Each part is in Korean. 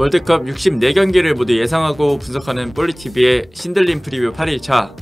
월드컵 64경기를 모두 예상하고 분석하는 볼리TV의 신들린 프리뷰 8일차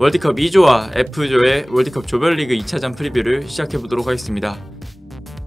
월드컵 E조와 F조의 월드컵 조별리그 2차전 프리뷰를 시작해보도록 하겠습니다.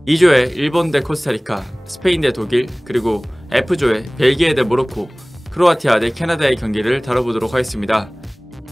E조에 일본 대 코스타리카, 스페인 대 독일, 그리고 F조에 벨기에 대 모로코, 크로아티아 대 캐나다의 경기를 다뤄보도록 하겠습니다.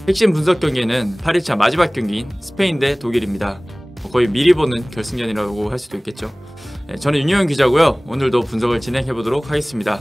핵심 분석 경기는 8일차 마지막 경기인 스페인 대 독일입니다. 거의 미리 보는 결승전이라고 할 수도 있겠죠. 네, 저는 윤여현 기자고요. 오늘도 분석을 진행해 보도록 하겠습니다.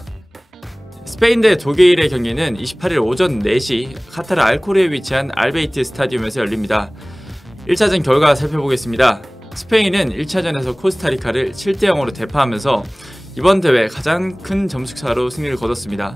스페인 대 독일의 경기는 28일 오전 4시 카타르 알코르에 위치한 알베이트 스타디움에서 열립니다. 1차전 결과 살펴보겠습니다. 스페인은 1차전에서 코스타리카를 7대 0으로 대파하면서 이번 대회 가장 큰 점수차로 승리를 거뒀습니다.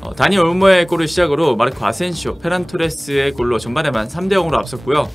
어, 다니 올모의 골을 시작으로 마르코 아센시오, 페란 토레스의 골로 전반에만 3대 0으로 앞섰고요.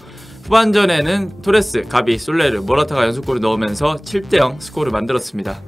후반전에는 토레스, 가비, 솔레르, 모라타가 연속골을 넣으면서 7대0 스코어를 만들었습니다.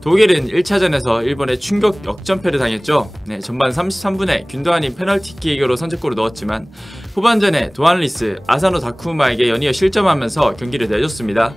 독일은 1차전에서 일본에 충격 역전패를 당했죠. 네, 전반 33분에 귄도안이 페널티킥으로 선제골을 넣었지만 후반전에 도안 리츠, 아사노 다쿠마에게 연이어 실점하면서 경기를 내줬습니다.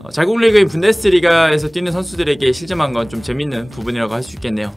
어, 자국 리그인 분데스리가에서 뛰는 선수들에게 실점한 건 좀 재밌는 부분이라고 할 수 있겠네요.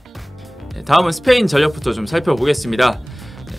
네, 다음은 스페인 전력부터 좀 살펴보겠습니다.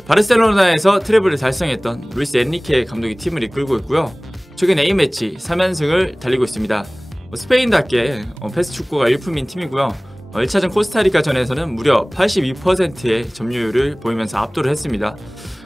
바르셀로나에서 트래블을 달성했던 루이스 엔리케 감독이 팀을 이끌고 있고요. 최근 A매치 3연승을 달리고 있습니다. 뭐 스페인답게 어, 패스 축구가 일품인 팀이고요. 1차전 어, 코스타리카전에서는 무려 82%의 점유율을 보이면서 압도를 했습니다.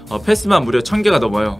어, 패스만 무려 1000개가 넘어요.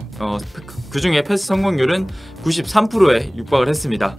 그 중에 패스 성공률은 93%에 육박을 했습니다.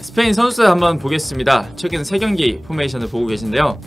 스페인 선수들 한번 보겠습니다. 최근 3경기 포메이션을 보고 계신데요.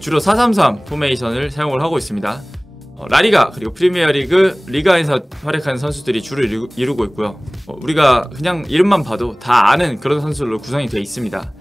주로 433 포메이션을 사용을 하고 있습니다. 어, 라리가 그리고 프리미어리그 리가에서 활약하는 선수들이 주를 이루고 있고요. 어, 우리가 그냥 이름만 봐도 다 아는 그런 선수로 구성이 되어 있습니다.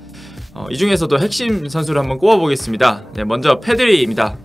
어, 이 중에서도 핵심 선수를 한번 꼽아보겠습니다. 네, 먼저 페드리입니다.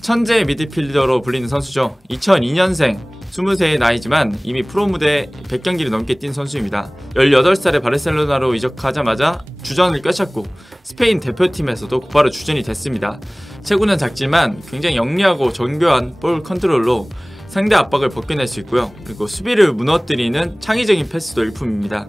천재 미드필더로 불리는 선수죠. 2002년생 20세의 나이지만 이미 프로 무대 100경기를 넘게 뛴 선수입니다. 18살에 바르셀로나로 이적하자마자 주전을 꿰찼고 스페인 대표팀에서도 곧바로 주전이 됐습니다. 체구는 작지만 굉장히 영리하고 정교한 볼 컨트롤로 상대 압박을 벗겨낼 수 있고요. 그리고 수비를 무너뜨리는 창의적인 패스도 일품입니다.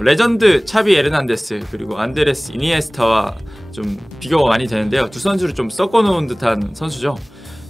어, 레전드 차비 에르난데스 그리고 안드레스 이니에스타와 좀 비교가 많이 되는데요. 두 선수를 좀 섞어놓은 듯한 선수죠.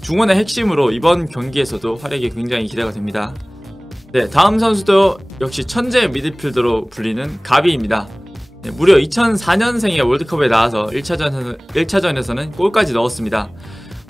중원의 핵심으로 이번 경기에서도 활약이 굉장히 기대가 됩니다. 네, 다음 선수도 역시 천재 미드필더로 불리는 가비입니다. 네, 무려 2004년생에 월드컵에 나와서 1차전에서, 1차전에서는 골까지 넣었습니다.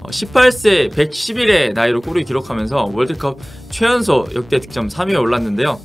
18세 어, 111의 나이로 골을 기록하면서 월드컵 최연소 역대 득점 3위에 올랐는데요.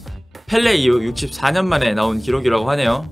펠레 이후 64년 만에 나온 기록이라고 하네요.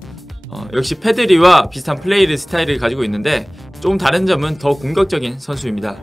어, 역시 페드리와 비슷한 플레이 스타일을 가지고 있는데 조금 다른 점은 더 공격적인 선수입니다.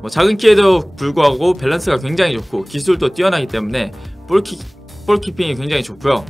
뭐 작은 키에도 불구하고 밸런스가 굉장히 좋고 기술도 뛰어나기 때문에 볼키, 볼키핑이 굉장히 좋고요.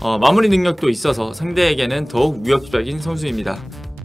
어, 마무리 능력도 있어서 상대에게는 더욱 위협적인 선수입니다.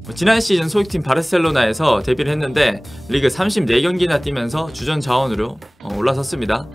뭐 지난 시즌 소속팀 바르셀로나에서 데뷔를 했는데 리그 34경기나 뛰면서 주전 자원으로 어, 올라섰습니다.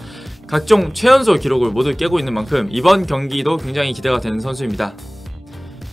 각종 최연소 기록을 모두 깨고 있는 만큼 이번 경기도 굉장히 기대가 되는 선수입니다.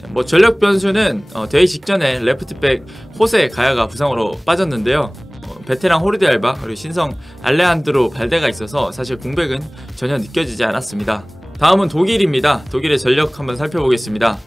뭐 전력 변수는 어, 대회 직전에 레프트백 호세 가야가 부상으로 빠졌는데요. 베테랑 호르데 알바 그리고 신성 알레한드로 발대가 있어서 사실 공백은 전혀 느껴지지 않았습니다. 다음은 독일입니다. 독일의 전력 한번 살펴보겠습니다.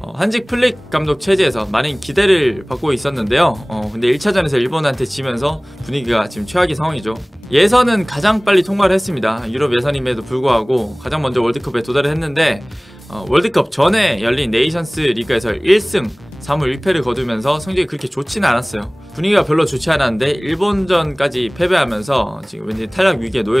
어, 한지 플릭 감독 체제에서 많은 기대를 받고 있었는데요. 어, 근데 1차전에서 일본한테 지면서 분위기가 지금 최악의 상황이죠. 예선은 가장 빨리 통과를 했습니다. 유럽 예선임에도 불구하고 가장 먼저 월드컵에 도달을 했는데 어, 월드컵 전에 열린 네이션스 리그에서 1승 3무 1패를 거두면서 성적이 그렇게 좋지는 않았어요. 분위기가 별로 좋지 않았는데 일본전까지 패배하면서 지금 왠지 탈락 위기에 놓여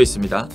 있습니다.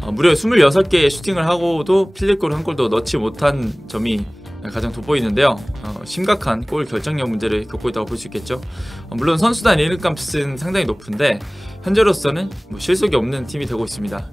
어, 무려 26개의 슈팅을 하고도 필드골 한 골도 넣지 못한 점이 가장 돋보이는데요. 어, 심각한 골 결정력 문제를 겪고 있다고 볼 수 있겠죠. 어, 물론 선수단 이름값은 상당히 높은데 현재로서는 뭐 실속이 없는 팀이 되고 있습니다.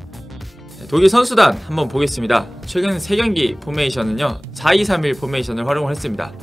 네, 독일 선수단 한번 보겠습니다. 최근 3경기 포메이션은요 4-2-3-1 포메이션을 활용을 했습니다.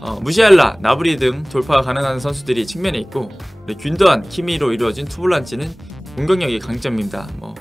어, 무시알라, 나브리 등 돌파가 가능한 선수들이 측면에 있고 귄도안, 키미히로 이루어진 투볼란치는 공격력이 강점입니다. 뭐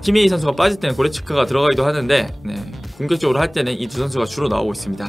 키미히 선수가 빠질 때는 고레츠카가 들어가기도 하는데 네, 공격적으로 할 때는 이 두 선수가 주로 나오고 있습니다.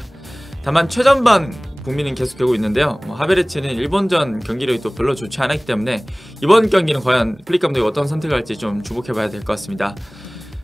다만 최전방 고민은 계속되고 있는데요. 뭐 하베르츠는 일본전 경기력이 또 별로 좋지 않았기 때문에 이번 경기는 과연 플릭 감독이 어떤 선택을 할지 좀 주목해봐야 될 것 같습니다.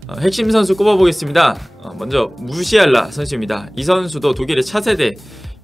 어, 핵심 선수 꼽아보겠습니다. 어, 먼저 무시알라 선수입니다. 이 선수도 독일의 차세대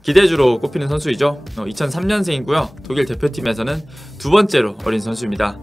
기대주로 꼽히는 선수이죠. 2003년생이고요. 독일 대표팀에서는 두 번째로 어린 선수입니다.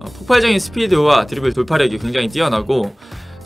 어, 폭발적인 스피드와 드리블 돌파력이 굉장히 뛰어나고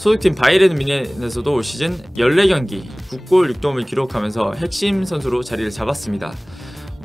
소속팀 바이에른 뮌헨에서도 올 시즌 14경기 9골 6도움을 기록하면서 핵심 선수로 자리를 잡았습니다.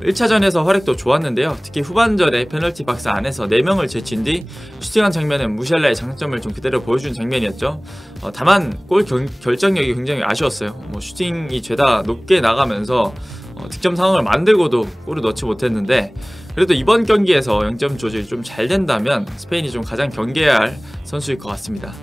1차전에서 활약도 좋았는데요. 특히 후반전에 페널티 박스 안에서 4명을 제친 뒤 슈팅한 장면은 무시알라의 장점을 좀 그대로 보여준 장면이었죠. 어, 다만 골 결, 결정력이 굉장히 아쉬웠어요. 뭐 슈팅이 죄다 높게 나가면서 어, 득점 상황을 만들고도 골을 넣지 못했는데 그래도 이번 경기에서 0점 조절이 좀 잘 된다면 스페인이 좀 가장 경계해야 할 선수일 것 같습니다.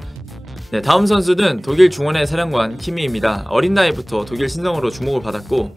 네, 다음 선수는 독일 중원의 사령관 키미입니다. 어린 나이부터 독일 신성으로 주목을 받았고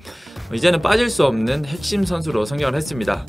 이제는 빠질 수 없는 핵심 선수로 성장을 했습니다.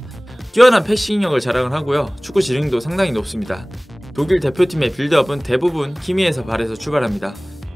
뛰어난 패싱력을 자랑을 하고요. 축구 지능도 상당히 높습니다. 독일 대표팀의 빌드업은 대부분 키미에서 발에서 출발합니다.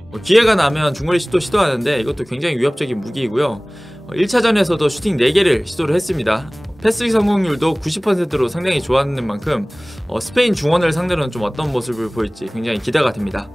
뭐 기회가 나면 중거리 슛도 시도하는데 이것도 굉장히 위협적인 무기이고요. 1차전에서도 슈팅 4개를 시도를 했습니다. 패스 성공률도 90%로 상당히 좋았는 만큼 어, 스페인 중원을 상대로는 좀 어떤 모습을 보일지 굉장히 기대가 됩니다.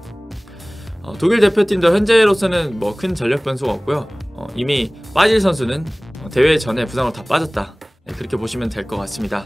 어, 독일 대표팀도 현재로서는 뭐 큰 전력 변수가 없고요. 어, 이미 빠질 선수는 어, 대회 전에 부상으로 다 빠졌다. 네, 그렇게 보시면 될 것 같습니다.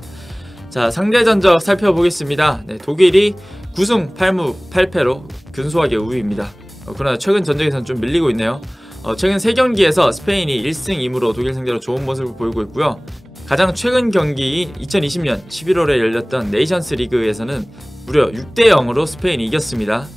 자 상대 전적 살펴보겠습니다. 네, 독일이 9승 8무 8패로 근소하게 우위입니다. 어, 그러나 최근 전적에서는 좀 밀리고 있네요. 어, 최근 3경기에서 스페인이 1승 2무로 독일 상대로 좋은 모습을 보이고 있고요. 가장 최근 경기인 2020년 11월에 열렸던 네이션스 리그에서는 무려 6대 0으로 스페인이 이겼습니다.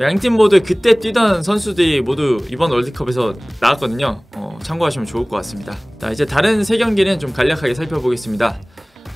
양팀 모두 그때 뛰던 선수들이 모두 이번 월드컵에서 나왔거든요. 어, 참고하시면 좋을 것 같습니다. 자, 이제 다른 세 경기는 좀 간략하게 살펴보겠습니다.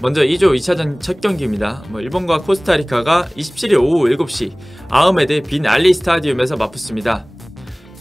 먼저 2조 2차전 첫 경기입니다. 뭐 일본과 코스타리카가 27일 오후 7시 아흐메드 빈 알리 스타디움에서 맞붙습니다.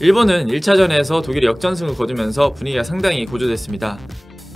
일본은 1차전에서 독일의 역전승을 거두면서 분위기가 상당히 고조됐습니다.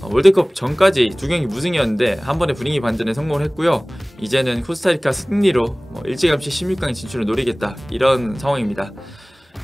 어, 월드컵 전까지 두 경기 무승이었는데 한 번에 분위기 반전에 성공을 했고요. 이제는 코스타리카 승리로 뭐 일찌감치 16강 진출을 노리겠다 이런 상황입니다.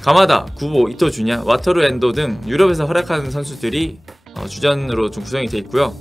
가마다, 구보, 이토 주냐, 와터루 엔도 등 유럽에서 활약하는 선수들이 어, 주전으로 좀 구성이 되어 있고요.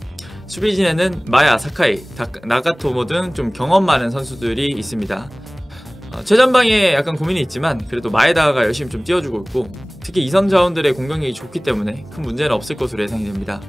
수비진에는 마야, 사카이, 나가토모 등 좀 경험 많은 선수들이 있습니다. 어, 최전방에 약간 고민이 있지만 그래도 마에다가 열심히 좀 띄워주고 있고 특히 이선 자원들의 공격력이 좋기 때문에 큰 문제는 없을 것으로 예상이 됩니다.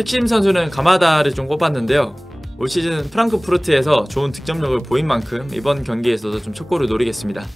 핵심 선수는 가마다를 좀 꼽았는데요. 올 시즌 프랑크푸르트에서 좋은 득점력을 보인 만큼 이번 경기에서도 좀 촉골을 노리겠습니다.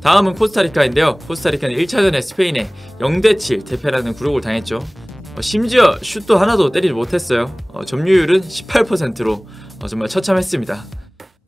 다음은 코스타리카인데요. 코스타리카는 1차전에 스페인에 0대7 대패라는 굴욕을 당했죠. 어, 심지어 슛도 하나도 때리지 못했어요. 어, 점유율은 18%로 어, 정말 처참했습니다.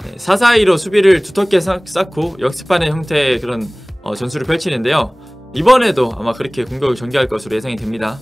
네, 4-4-2로 수비를 두텁게 쌓고 역습하는 형태의 그런 어, 전술을 펼치는데요. 이번에도 아마 그렇게 공격을 전개할 것으로 예상이 됩니다.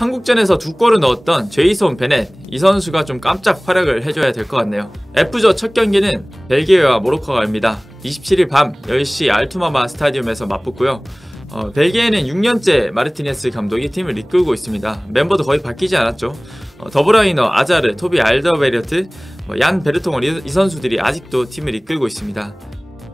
한국전에서 두 골을 넣었던 제이손 베넷 이 선수가 좀 깜짝 활약을 해줘야 될 것 같네요. F조 첫 경기는 벨기에와 모로코가 입니다. 27일 밤 10시 알투마마 스타디움에서 맞붙고요. 어, 벨기에는 6년째 마르티네스 감독이 팀을 이끌고 있습니다. 멤버도 거의 바뀌지 않았죠. 어, 더브라이너, 아자르, 토비 알더베리어트, 뭐, 얀 베르통을 이, 이 선수들이 아직도 팀을 이끌고 있습니다.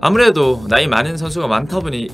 아무래도 나이 많은 선수가 많다 보니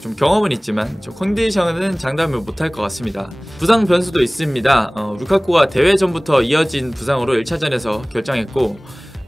좀 경험은 있지만 좀 컨디션은 장담을 못할 것 같습니다. 부상 변수도 있습니다. 어, 루카쿠가 대회 전부터 이어진 부상으로 1차전에서 결정했고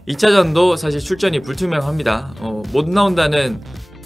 2차전도 사실 출전이 불투명합니다. 어, 못 나온다는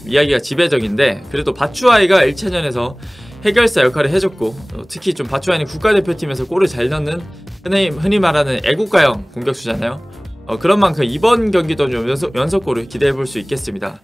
이야기가 지배적인데 그래도 바추아이가 1차전에서 해결사 역할을 해줬고 어, 특히 좀 바추아이는 국가대표팀에서 골을 잘 넣는 흔히, 흔히 말하는 애국가형 공격수잖아요. 어, 그런 만큼 이번 경기도 좀 연속, 연속골을 기대해 볼 수 있겠습니다.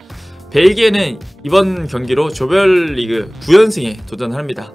벨기에는 이번 경기로 조별리그 9연승에 도전합니다.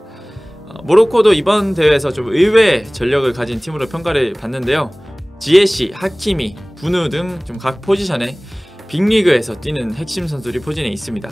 어, 모로코도 이번 대회에서 좀 의외의 전력을 가진 팀으로 평가를 받는데요. 지에시, 하키미, 부누 등좀 각 포지션에 빅리그에서 뛰는 핵심 선수들이 포진해 있습니다.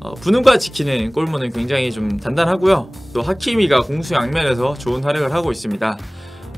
어, 부누가 지키는 골문은 굉장히 좀 단단하고요. 또 하키미가 공수 양면에서 좋은 활약을 하고 있습니다.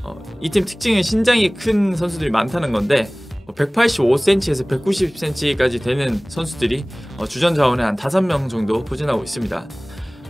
어, 이팀 특징은 신장이 큰 선수들이 많다는 건데 185cm에서 190cm까지 되는 선수들이 어, 주전 자원에 한 5명 정도 포진하고 있습니다.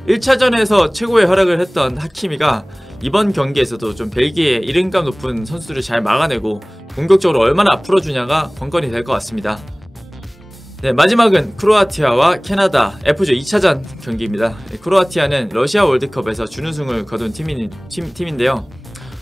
1차전에서 최고의 활약을 했던 하키미가 이번 경기에서도 좀 벨기에 이름값 높은 선수들을 잘 막아내고 공격적으로 얼마나 풀어주냐가 관건이 될 것 같습니다. 네, 마지막은 크로아티아와 캐나다 F조 2차전 경기입니다. 네, 크로아티아는 러시아 월드컵에서 준우승을 거둔 팀인, 팀, 팀인데요.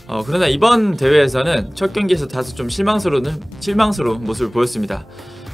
어, 그러나 이번 대회에서는 첫 경기에서 다소 좀 실망스러운, 실망스러운 모습을 보였습니다.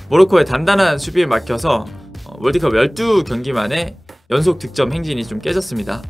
모로코의 단단한 수비에 막혀서 어, 월드컵 12경기 만에 연속 득점 행진이 좀 깨졌습니다.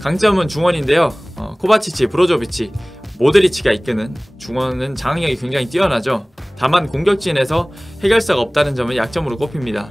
강점은 중원인데요. 어, 코바치치, 브로조비치, 모드리치가 이끄는 중원은 장악력이 굉장히 뛰어나죠. 다만 공격진에서 해결사가 없다는 점은 약점으로 꼽힙니다.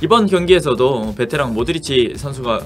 이번 경기에서도 베테랑 모드리치 선수가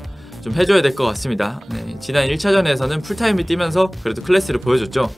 좀 해줘야 될 것 같습니다. 네, 지난 1차전에서는 풀타임을 뛰면서 그래도 클래스를 보여줬죠.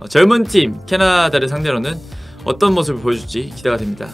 어, 젊은 팀 캐나다를 상대로는 어떤 모습을 보여줄지 기대가 됩니다.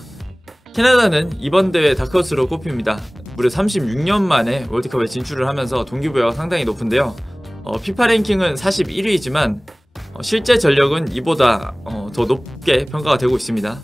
캐나다는 이번 대회 다크호스로 꼽힙니다. 무려 36년 만에 월드컵에 진출을 하면서 동기부여가 상당히 높은데요. 어, 피파 랭킹은 41위이지만 어, 실제 전력은 이보다 어, 더 높게 평가가 되고 있습니다.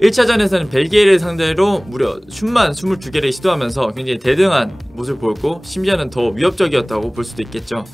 1차전에서는 벨기에를 상대로 무려 슛만 22개를 시도하면서 굉장히 대등한 모습을 보였고 심지어는 더 위협적이었다고 볼 수도 있겠죠.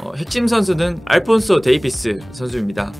어, 핵심 선수는 알폰소 데이비스 선수입니다.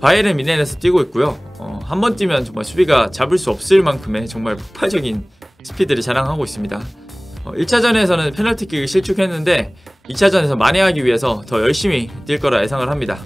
바이에른 뮌헨에서 뛰고 있고요. 어, 한번 뛰면 정말 수비가 잡을 수 없을 만큼의 정말 폭발적인 스피드를 자랑하고 있습니다. 어, 1차전에서는 페널티킥을 실축했는데 2차전에서 만회하기 위해서 더 열심히 뛸 거라 예상을 합니다.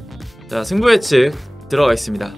자, 승부 예측 들어가 있습니다.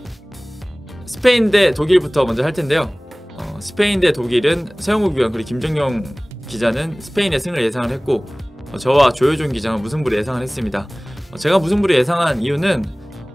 스페인 대 독일부터 먼저 할 텐데요. 어, 스페인 대 독일은 서영욱 위원 그리고 김정용 기자는 스페인의 승을 예상을 했고 어, 저와 조효준 기자는 무승부를 예상을 했습니다. 어, 제가 무승부를 예상한 이유는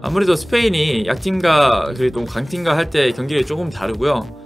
아무래도 스페인이 약팀과 그리고 강팀과 할 때 경기를 조금 다르고요.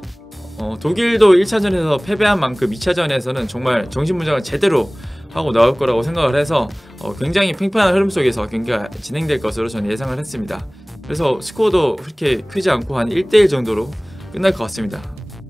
어, 독일도 1차전에서 패배한 만큼 2차전에서는 정말 정신문장을 제대로 하고 나올 거라고 생각을 해서 어, 굉장히 팽팽한 흐름 속에서 경기가 진행될 것으로 저는 예상을 했습니다. 그래서 스코어도 그렇게 크지 않고 한 1대1 정도로 끝날 것 같습니다.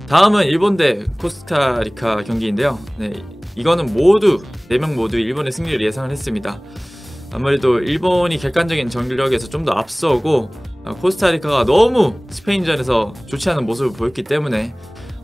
다음은 일본 대 코스타리카 경기인데요. 네, 이거는 모두 4명 모두 일본의 승리를 예상을 했습니다. 아무래도 일본이 객관적인 전력에서 좀 더 앞서고 어, 코스타리카가 너무 스페인전에서 좋지 않은 모습을 보였기 때문에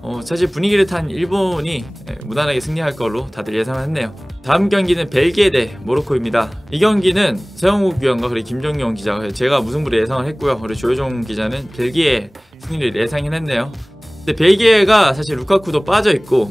어, 사실 분위기를 탄 일본이 예, 무난하게 승리할 걸로 다들 예상을 했네요. 다음 경기는 벨기에 대 모로코입니다. 이 경기는 서영욱 위원과 그리고 김정용 기자, 제가 무승부를 예상을 했고요. 그리고 조효종 기자는 벨기에 승리를 예상을 했네요. 근데 벨기에가 사실 루카쿠도 빠져 있고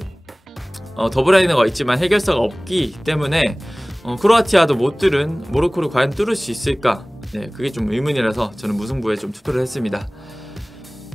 어, 더블라이너가 있지만 해결사가 없기 때문에 어, 크로아티아도 못 뚫은 모로코를 과연 뚫을 수 있을까? 네, 그게 좀 의문이라서 저는 무승부에 좀 투표를 했습니다.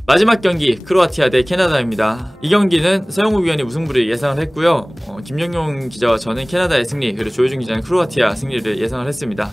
마지막 경기 크로아티아 대 캐나다입니다. 이 경기는 서영욱 위원이 무승부를 예상을 했고요. 어, 김영용 기자와 저는 캐나다의 승리 그리고 조효준 기자는 크로아티아 승리를 예상을 했습니다.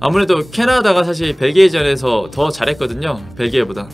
아무래도 캐나다가 사실 벨기에전에서 더 잘했거든요. 벨기에보다.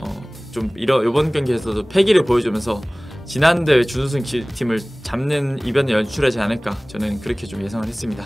어, 좀 이런 이번 경기에서도 패기를 보여주면서 지난 대회 준우승 기- 팀을 잡는 이변을 연출하지 않을까 저는 그렇게 좀 예상을 했습니다.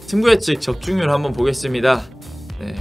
승부 예측 적중률 한번 보겠습니다. 네.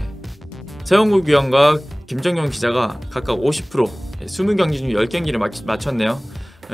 서영국 위원과 김정용 기자가 각각 50% 20경기 중 10경기를 맞췄네요.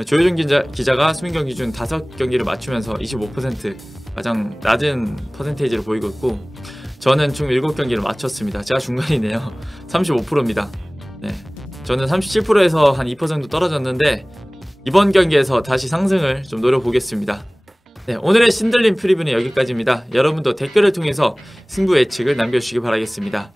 조효준 기자, 기자가 20경기 중 5경기를 맞추면서 25% 가장 낮은 퍼센테이지를 보이고 있고 저는 총 7경기를 맞췄습니다. 제가 중간이네요. 35%입니다. 네. 저는 37%에서 한 2% 정도 떨어졌는데 이번 경기에서 다시 상승을 좀 노려보겠습니다. 네, 오늘의 신들림 프리뷰는 여기까지입니다. 여러분도 댓글을 통해서 승부 예측을 남겨주시기 바라겠습니다.